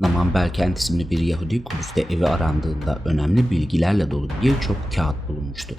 Naman Belkent isimli bir Yahudi Kudüs'te evi arandığında önemli bilgilerle dolu birçok kağıt bulunmuştu.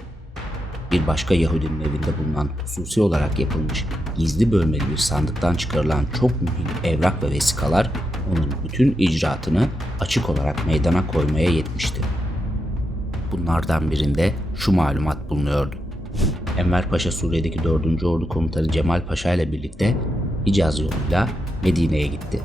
Bir başka Yahudinin evinde bulunan hususi olarak yapılmış gizli bölmeli bir sandıktan çıkarılan çok mühim evrak ve vesikalar onun bütün icraatını açık olarak meydana koymaya yetmişti. Bunlardan birinde şu malumat bulunuyordu. Enver Paşa Suriye'deki 4. Ordu Komutanı Cemal Paşa ile birlikte Hicaz yoluyla Medine'ye gitti.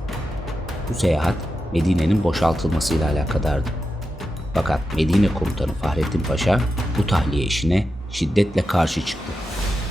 Bu seyahat Medine'nin boşaltılmasıyla alakadardı. Fakat Medine komutanı Fahrettin Paşa bu tahliye işine şiddetle karşı çıktı.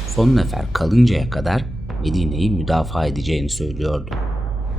Son nefer kalıncaya kadar Medine'yi müdafaa edeceğini söylüyordu.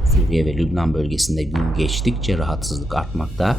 Suriye ve Lübnan bölgesinde gün geçtikçe rahatsızlık artmakta,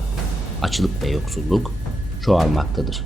açlık ve yoksulluk çoğalmaktadır.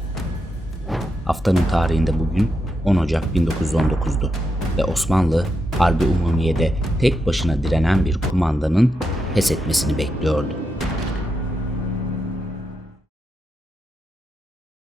Haftanın tarihinde bugün 10 Ocak 1919'du ve Osmanlı Harbi Umumiye'de tek başına direnen bir kumandanın pes etmesini bekliyordu.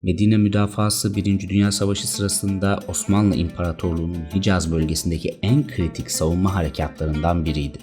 Medine müdafası 1. Dünya Savaşı sırasında Osmanlı İmparatorluğu'nun Hicaz bölgesindeki en kritik savunma harekatlarından biriydi.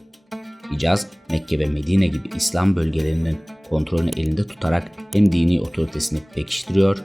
Hicaz, Mekke ve Medine gibi İslam bölgelerinin kontrolünü elinde tutarak hem dini otoritesini pekiştiriyor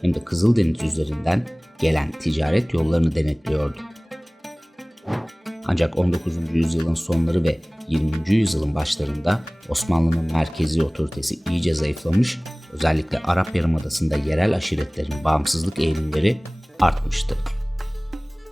hem de Kızıldeniz üzerinden gelen ticaret yollarını denetliyordu. Ancak 19. yüzyılın sonları ve 20. yüzyılın başlarında Osmanlı'nın merkezi otoritesi iyice zayıflamış, özellikle Arap Yarımadası'nda yerel aşiretlerin bağımsızlık eğilimleri artmıştı.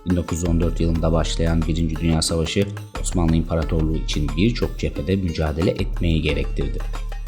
1914 yılında başlayan 1. Dünya Savaşı Osmanlı İmparatorluğu için birçok cephede mücadele etmeyi gerektirdi.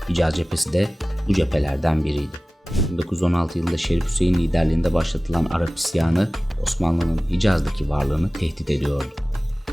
Hicaz cephesi de bu cephelerden biriydi. 1916 yılında Şerif Hüseyin liderliğinde başlatılan Arap isyanı Osmanlı'nın Hicaz'daki varlığını tehdit ediyordu.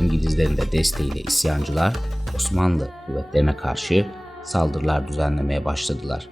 İngilizlerin de desteğiyle isyancılar Osmanlı kuvvetlerine karşı saldırılar düzenlemeye başladılar.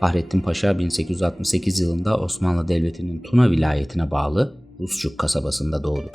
Fahrettin Paşa 1868 yılında Osmanlı Devleti'nin Tuna vilayetine bağlı Rusçuk kasabasında doğdu.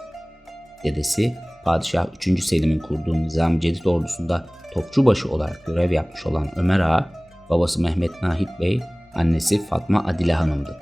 Dedesi Padişah 3. Selim'in kurduğu Nizam Cedid ordusunda topçubaşı olarak görev yapmış olan Ömer Ağa, babası Mehmet Nahit Bey, annesi Fatma Adile Hanım'dı.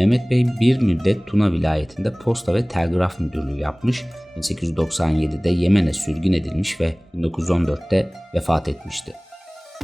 Mehmet Bey bir müddet Tuna vilayetinde posta ve telgraf müdürlüğü yapmış, 1897'de Yemen'e sürgün edilmiş ve 1914'te vefat etmişti.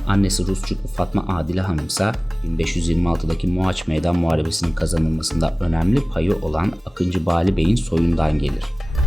Annesi Rusçuklu Fatma Adile Hanım ise 1526'daki Muaç Meydan Muharebesi'nin kazanılmasında önemli payı olan Akıncı Bali Bey'in soyundan gelir.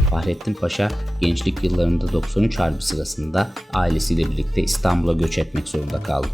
Fahrettin Paşa gençlik yıllarında 93 Harbi sırasında ailesiyle birlikte İstanbul'a göç etmek zorunda kaldı.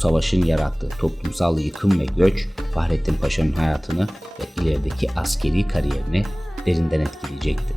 Savaşın yarattığı toplumsal yıkım ve göç Fahrettin Paşa'nın hayatını ve ilerideki askeri kariyerini derinden etkileyecekti.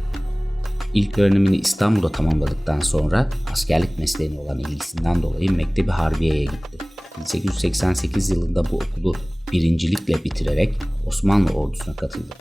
İlk öğrenimini İstanbul'da tamamladıktan sonra askerlik mesleğine olan ilgisinden dolayı Mektebi Harbiye'ye gitti. 1888 yılında bu okulu birincilikle bitirerek Osmanlı ordusuna katıldı.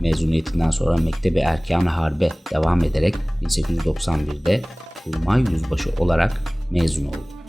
Mezuniyetinden sonra Mektebi Erkan-ı Harbe devam ederek 1891'de Kurmay Yüzbaşı olarak mezun oldu.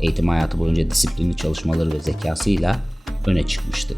Eğitim hayatı boyunca disiplinli çalışmaları ve zekasıyla öne çıkmıştı.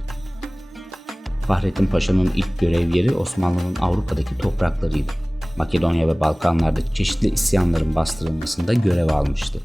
Fahrettin Paşa'nın ilk görev yeri Osmanlı'nın Avrupa'daki topraklarıydı. Makedonya ve Balkanlarda çeşitli isyanların bastırılmasında görev almıştı.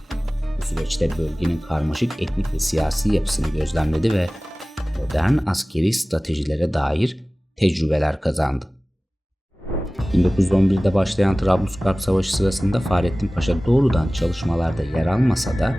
Bu süreçte bölgenin karmaşık etnik ve siyasi yapısını gözlemledi ve modern askeri stratejilere dair tecrübeler kazandı. 1911'de başlayan Trablusgarp Savaşı sırasında Fahrettin Paşa doğrudan çalışmalarda yer almasa da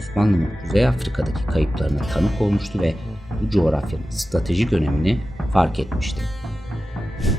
Osmanlı'nın Kuzey Afrika'daki kayıplarına tanık olmuştu ve bu coğrafyanın stratejik önemini fark etmişti.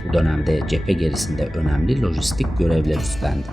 Bu dönemde cephe gerisinde önemli lojistik görevler üstlendi.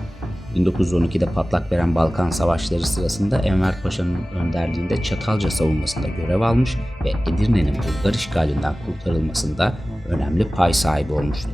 1912'de patlak veren Balkan Savaşları sırasında Enver Paşa'nın önderliğinde Çatalca savunmasında görev almış ve Edirne'nin Bulgar işgalinden kurtarılmasında önemli pay sahibi olmuştu.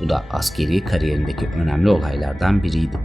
Bu da askeri kariyerindeki önemli olaylardan biriydi.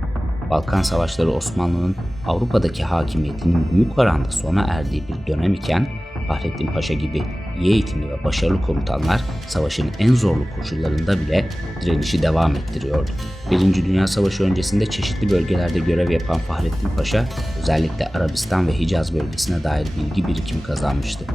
Balkan Savaşları Osmanlı'nın Avrupa'daki hakimiyetinin büyük oranda sona erdiği bir dönem iken Fahrettin Paşa gibi iyi eğitimli ve başarılı komutanlar savaşın en zorlu koşullarında bile direnişi devam ettiriyordu. Birinci Dünya Savaşı öncesinde çeşitli bölgelerde görev yapan Fahrettin Paşa özellikle Arabistan ve Hicaz bölgesine dair bilgi birikimi kazanmıştı.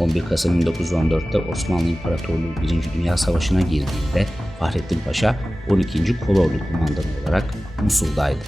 11 Kasım 1914'te Osmanlı İmparatorluğu 1. Dünya Savaşı'na girdiğinde Fahrettin Paşa 12. Kolordu kumandanı olarak Musul'daydı.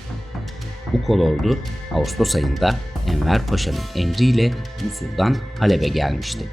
Bu kolordu Ağustos ayında Enver Paşa'nın emriyle Musul'dan Halep'e gelmişti.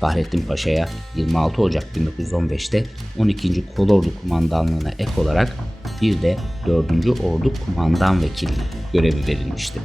Fahrettin Paşa'ya 26 Ocak 1915'te 12. Kolordu Kumandanlığı'na ek olarak bir de 4. Ordu Kumandan Vekili görevi verilmişti.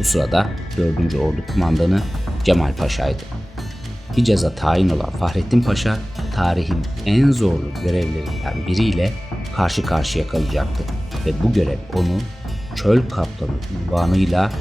Bu sırada 4. Ordu Kumandanı Cemal Paşa'ydı. Hicaz'a tayin olan Fahrettin Paşa tarihin en zorlu görevlerinden biriyle karşı karşıya kalacaktı ve bu görev onu çöl kaptanı unvanıyla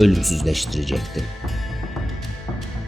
ölümsüzleştirecekti.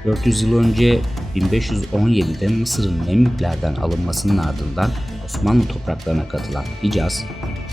400 yıl önce 1517'de Mısır'ın Memlüklerden alınmasının ardından Osmanlı topraklarına katılan Hicaz,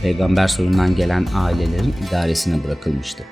peygamber soyundan gelen ailelerin idaresine bırakılmıştı.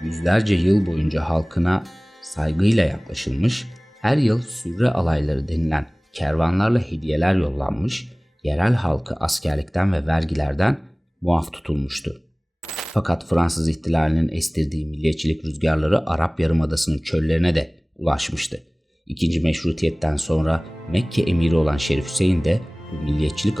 Yüzlerce yıl boyunca halkına saygıyla yaklaşılmış, her yıl sürre alayları denilen kervanlarla hediyeler yollanmış, yerel halkı askerlikten ve vergilerden muaf tutulmuştu. Fakat Fransız ihtilalinin estirdiği milliyetçilik rüzgarları Arap Yarımadası'nın çöllerine de ulaşmıştı. İkinci meşrutiyetten sonra Mekke emiri olan Şerif Hüseyin de bu milliyetçilik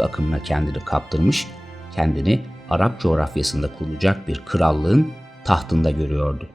akımına kendini kaptırmış, kendini Arap coğrafyasında kurulacak bir krallığın tahtında görüyordu.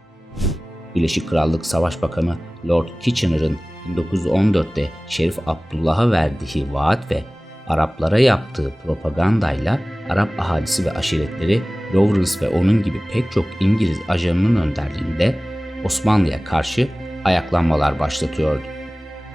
Birleşik Krallık Savaş Bakanı Lord Kitchener'ın 1914'te Şerif Abdullah'a verdiği vaat ve Araplara yaptığı propagandayla Arap ahalisi ve aşiretleri Lawrence ve onun gibi pek çok İngiliz ajanının önderliğinde Osmanlı'ya karşı ayaklanmalar başlatıyordu.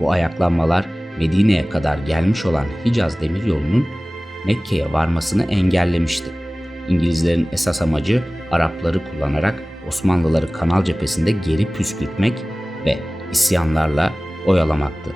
Bu ayaklanmalar Medine'ye kadar gelmiş olan Hicaz Demiryolu'nun Mekke'ye varmasını engellemişti. İngilizlerin esas amacı Arapları kullanarak Osmanlıları kanal cephesinde geri püskürtmek ve isyanlarla oyalamaktı.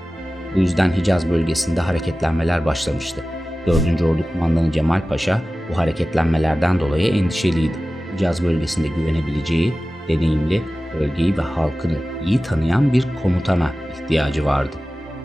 Bu yüzden Hicaz bölgesinde hareketlenmeler başlamıştı. 4. Ordu Kumandanı Cemal Paşa bu hareketlenmelerden dolayı endişeliydi. Hicaz bölgesinde güvenebileceği, deneyimli, bölgeyi ve halkını iyi tanıyan bir komutana ihtiyacı vardı.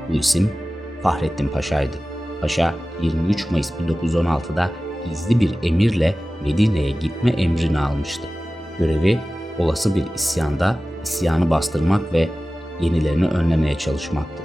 Bu isim Fahrettin Paşa'ydı. Paşa 23 Mayıs 1916'da gizli bir emirle Medine'ye gitme emrini almıştı. Görevi olası bir isyanda isyanı bastırmak ve yenilerini önlemeye çalışmaktı.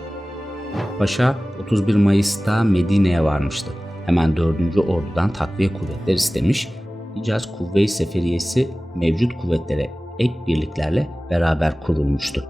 Paşa 31 Mayıs'ta Medine'ye varmıştı. Hemen 4. Ordu'dan takviye kuvvetler istemiş. Hicaz Kuvve-i Seferiyesi mevcut kuvvetlere ek birliklerle beraber kurulmuştu.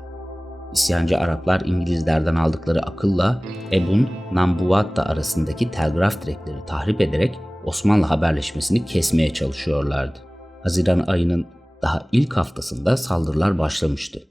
İsyancı Araplar İngilizlerden aldıkları akılla Ebun Nambuvatta arasındaki telgraf direkleri tahrip ederek Osmanlı haberleşmesini kesmeye çalışıyorlardı. Haziran ayının daha ilk haftasında saldırılar başlamıştı.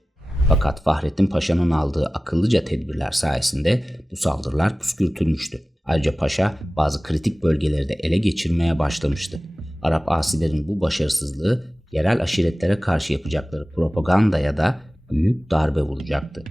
Fakat Fahrettin Paşa'nın aldığı akıllıca tedbirler sayesinde bu saldırılar püskürtülmüştü. Ayrıca Paşa bazı kritik bölgeleri de ele geçirmeye başlamıştı. Arap asilerin bu başarısızlığı yerel aşiretlere karşı yapacakları propagandaya da büyük darbe vuracaktı.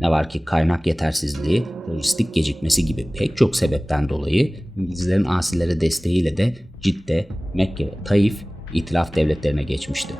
Ne var ki kaynak yetersizliği, lojistik gecikmesi gibi pek çok sebepten dolayı İngilizlerin asilere desteğiyle de Cidde, Mekke ve Taif itilaf devletlerine geçmişti.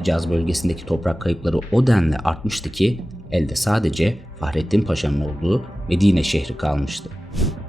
Hicaz bölgesindeki toprak kayıpları o denli artmıştı ki elde sadece Fahrettin Paşa'nın olduğu Medine şehri kalmıştı.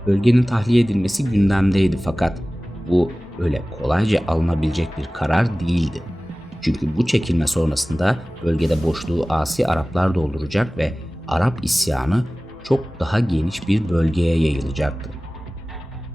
Bölgenin tahliye edilmesi gündemdeydi fakat bu öyle kolayca alınabilecek bir karar değildi. Çünkü bu çekilme sonrasında bölgede boşluğu asi Araplar dolduracak ve Arap isyanı çok daha geniş bir bölgeye yayılacaktı.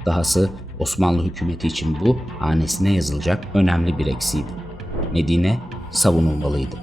Dahası Osmanlı hükümeti için bu hanesine yazılacak önemli bir eksiydi. Medine savunulmalıydı.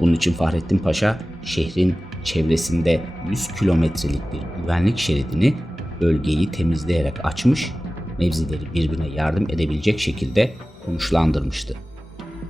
Bunun için Fahrettin Paşa şehrin çevresinde 100 kilometrelik bir güvenlik şeridini bölgeyi temizleyerek açmış, mevzileri birbirine yardım edebilecek şekilde konuşlandırmıştı.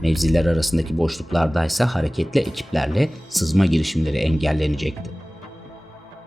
Mevziler arasındaki boşluklarda ise hareketli ekiplerle sızma girişimleri engellenecekti.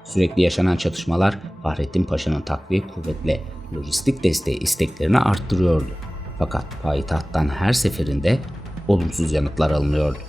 Sürekli yaşanan çatışmalar Fahrettin Paşa'nın takviye kuvvetle lojistik desteği isteklerini arttırıyordu. Fakat payitahttan her seferinde olumsuz yanıtlar alınıyordu.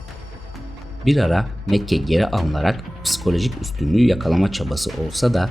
Bir ara Mekke geri alınarak psikolojik üstünlüğü yakalama çabası olsa da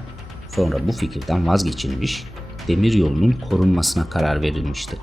sonra bu fikirden vazgeçilmiş, demir yolunun korunmasına karar verilmişti.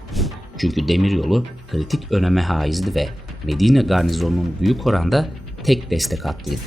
Çünkü demiryolu kritik öneme haizdi ve Medine garnizonunun büyük oranda tek destek hattıydı.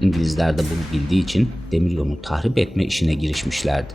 İngilizler de bunu bildiği için demiryolunu tahrip etme işine girişmişlerdi.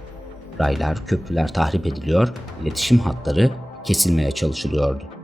Raylar, köprüler tahrip ediliyor, iletişim hatları kesilmeye çalışılıyordu.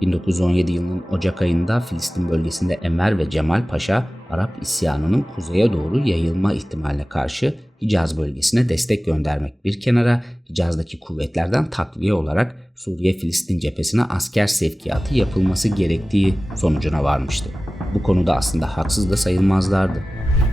1917 yılının Ocak ayında Filistin bölgesinde Enver ve Cemal Paşa Arap isyanının kuzeye doğru yayılma ihtimaline karşı Hicaz bölgesine destek göndermek bir kenara Hicaz'daki kuvvetlerden takviye olarak Suriye-Filistin cephesine asker sevkiyatı yapılması gerektiği sonucuna varmıştı. Bu konuda aslında haksız da sayılmazlardı.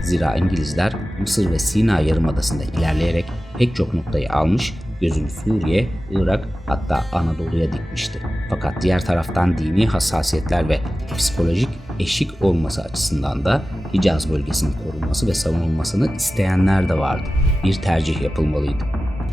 Zira İngilizler Mısır ve Sina Yarımadası'nda ilerleyerek pek çok noktayı almış gözünü Suriye, Irak hatta Anadolu'ya dikmişti. Fakat diğer taraftan dini hassasiyetler ve psikolojik eşik olması açısından da Hicaz bölgesinin korunması ve savunulmasını isteyenler de vardı. Bir tercih yapılmalıydı.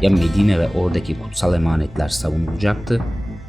Ya Medine ve oradaki kutsal emanetler savunulacaktı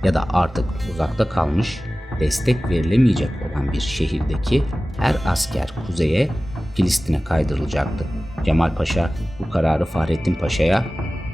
ya da artık uzakta kalmış, destek verilemeyecek olan bir şehirdeki her asker kuzeye Filistin'e kaydırılacaktı. Cemal Paşa bu kararı Fahrettin Paşa'ya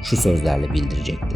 şu sözlerle bildirecekti.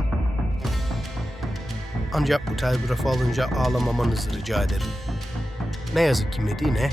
Ancak bu telgrafı alınca ağlamamanızı rica ederim. Ne yazık ki Medine,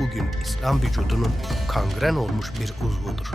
bugün İslam vücudunun kangren olmuş bir uzvudur.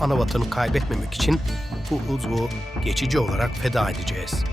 Ana vatanı kaybetmemek için bu uzvu geçici olarak feda edeceğiz.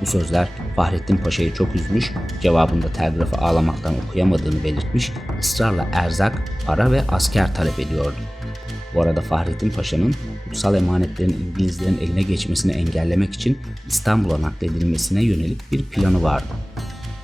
Bu sözler Fahrettin Paşa'yı çok üzmüş, cevabında telgrafı ağlamaktan okuyamadığını belirtmiş, ısrarla erzak, para ve asker talep ediyordu. Bu arada Fahrettin Paşa'nın kutsal emanetlerin İngilizlerin eline geçmesini engellemek için İstanbul'a nakledilmesine yönelik bir planı vardı.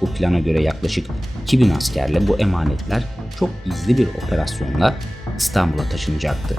Bu plana göre yaklaşık 2000 askerle bu emanetler çok gizli bir operasyonla İstanbul'a taşınacaktı.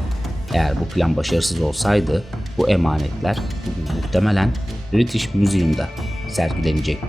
Eğer bu plan başarısız olsaydı bu emanetler bugün muhtemelen British Museum'da sergilenecekti.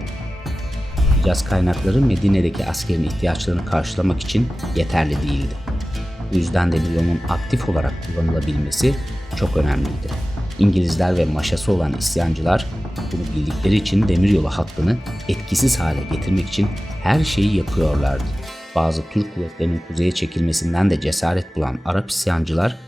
Hicaz kaynakları Medine'deki askerin ihtiyaçlarını karşılamak için yeterli değildi. Yüzden de Demiryolu'nun aktif olarak kullanılabilmesi çok önemliydi. İngilizler ve maşası olan isyancılar bunu bildikleri için demiryolu hattını etkisiz hale getirmek için her şeyi yapıyorlardı. Bazı Türk kuvvetlerinin kuzeye çekilmesinden de cesaret bulan Arap isyancılar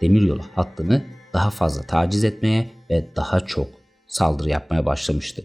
demiryolu hattını daha fazla taciz etmeye ve daha çok saldırı yapmaya başlamıştı.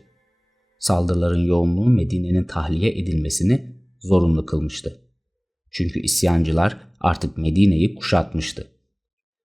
Saldırıların yoğunluğu Medine'nin tahliye edilmesini zorunlu kılmıştı. Çünkü isyancılar artık Medine'yi kuşatmıştı.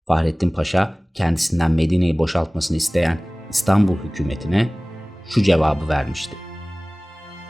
Fahrettin Paşa kendisinden Medine'yi boşaltmasını isteyen İstanbul hükümetine şu cevabı vermişti.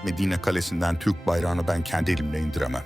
Medine Kalesi'nden Türk bayrağını ben kendi elimle indiremem.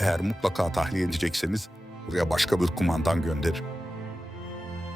Eğer mutlaka tahliye edecekseniz buraya başka bir kumandan gönderirim.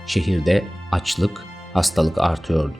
Şehirde açlık, hastalık artıyordu.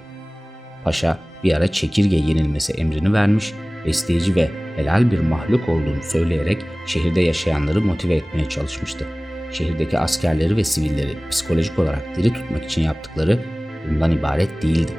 Paşa bir ara çekirge yenilmesi emrini vermiş, besleyici ve helal bir mahluk olduğunu söyleyerek şehirde yaşayanları motive etmeye çalışmıştı. Şehirdeki askerleri ve sivilleri psikolojik olarak diri tutmak için yaptıkları bundan ibaret değildi.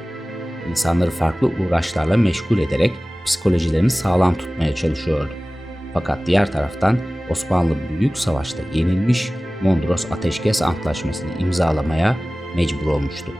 İnsanları farklı uğraşlarla meşgul ederek psikolojilerini sağlam tutmaya çalışıyordu. Fakat diğer taraftan Osmanlı Büyük Savaş'ta yenilmiş Mondros Ateşkes Antlaşması'nı imzalamaya mecbur olmuştu.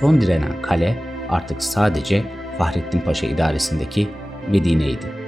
Son direnen kale artık sadece Fahrettin Paşa idaresindeki Medine'ydi.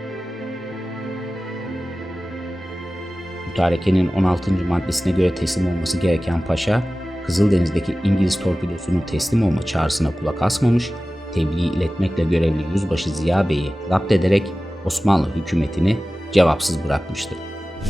Mütarekenin 16. maddesine göre teslim olması gereken paşa, Kızıldeniz'deki İngiliz torpidosunun teslim olma çağrısına kulak asmamış, tebliğ iletmekle görevli Yüzbaşı Ziya Bey'i zapt ederek Osmanlı hükümetini cevapsız bırakmıştı.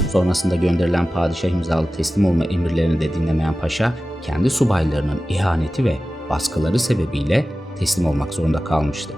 Sonrasında gönderilen padişah imzalı teslim olma emirlerini de dinlemeyen paşa, kendi subaylarının ihaneti ve baskıları sebebiyle teslim olmak zorunda kalmıştı.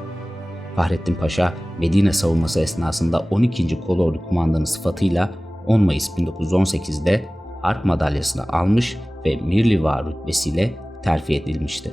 Fahrettin Paşa, Medine savunması esnasında 12. Kolordu Kumandanı sıfatıyla 10 Mayıs 1918'de Harp madalyasını almış ve Mirliva rütbesiyle terfi edilmişti.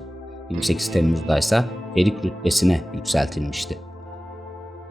28 Temmuz'da ise Ferik rütbesine yükseltilmişti.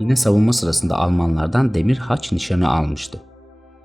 Yine savunma sırasında Almanlardan demir haç nişanı almıştı.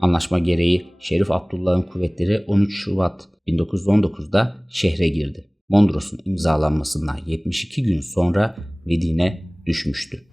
Anlaşma gereği Şerif Abdullah'ın kuvvetleri 13 Şubat 1919'da şehre girdi. Mondros'un imzalanmasından 72 gün sonra Medine düşmüştü.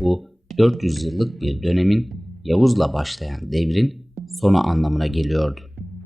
Bu 400 yıllık bir dönemin Yavuz'la başlayan devrin sonu anlamına geliyordu.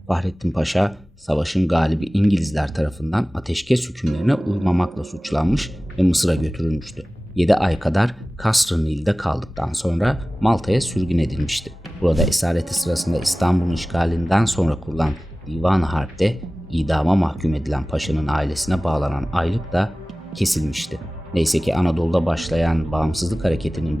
Fahrettin Paşa, savaşın galibi İngilizler tarafından ateşkes hükümlerine uymamakla suçlanmış ve Mısır'a götürülmüştü. 7 ay kadar Kasr-ı Nil'de kaldıktan sonra Malta'ya sürgün edilmişti. Burada esareti sırasında İstanbul'un işgalinden sonra kurulan Divan-ı Harp'te idama mahkum edilen paşanın ailesine bağlanan aylık da kesilmişti. Neyse ki Anadolu'da başlayan bağımsızlık hareketinin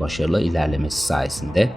başarılı ilerlemesi sayesinde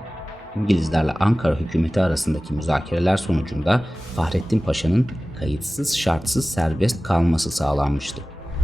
İngilizlerle Ankara hükümeti arasındaki müzakereler sonucunda Fahrettin Paşa'nın kayıtsız şartsız serbest kalması sağlanmıştı.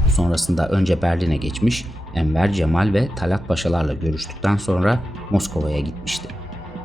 Sonrasında önce Berlin'e geçmiş, Enver Cemal ve Talat Paşalarla görüştükten sonra Moskova'ya gitmişti.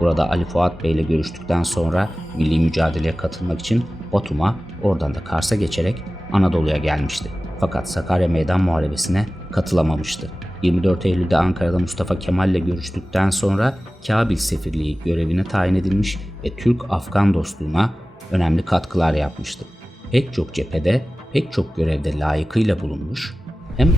Burada Ali Fuat Bey ile görüştükten sonra milli mücadeleye katılmak için Batum'a, oradan da Kars'a geçerek Anadolu'ya gelmişti. Fakat Sakarya Meydan Muharebesi'ne katılamamıştı. 24 Eylül'de Ankara'da Mustafa Kemal ile görüştükten sonra Kabil Sefirliği görevine tayin edilmiş ve Türk-Afgan dostluğuna önemli katkılar yapmıştı. Pek çok cephede, pek çok görevde layıkıyla bulunmuş, hem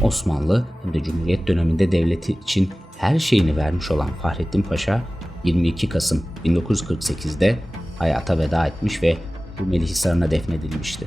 Osmanlı hem de Cumhuriyet döneminde devleti için her şeyini vermiş olan Fahrettin Paşa, 22 Kasım 1948'de hayata veda etmiş ve Rumeli Hisarı'na defnedilmişti.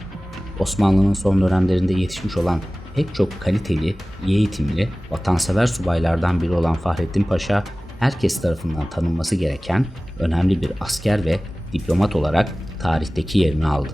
Osmanlı'nın son dönemlerinde yetişmiş olan pek çok kaliteli, iyi eğitimli, vatansever subaylardan biri olan Fahrettin Paşa, herkes tarafından tanınması gereken önemli bir asker ve diplomat olarak tarihteki yerini aldı.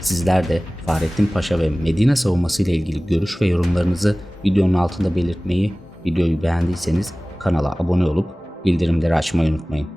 Sizler de Fahrettin Paşa ve Medine savunması ile ilgili görüş ve yorumlarınızı videonun altında belirtmeyi, videoyu beğendiyseniz kanala abone olup bildirimleri açmayı unutmayın.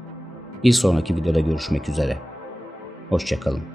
Bir sonraki videoda görüşmek üzere. Hoşçakalın.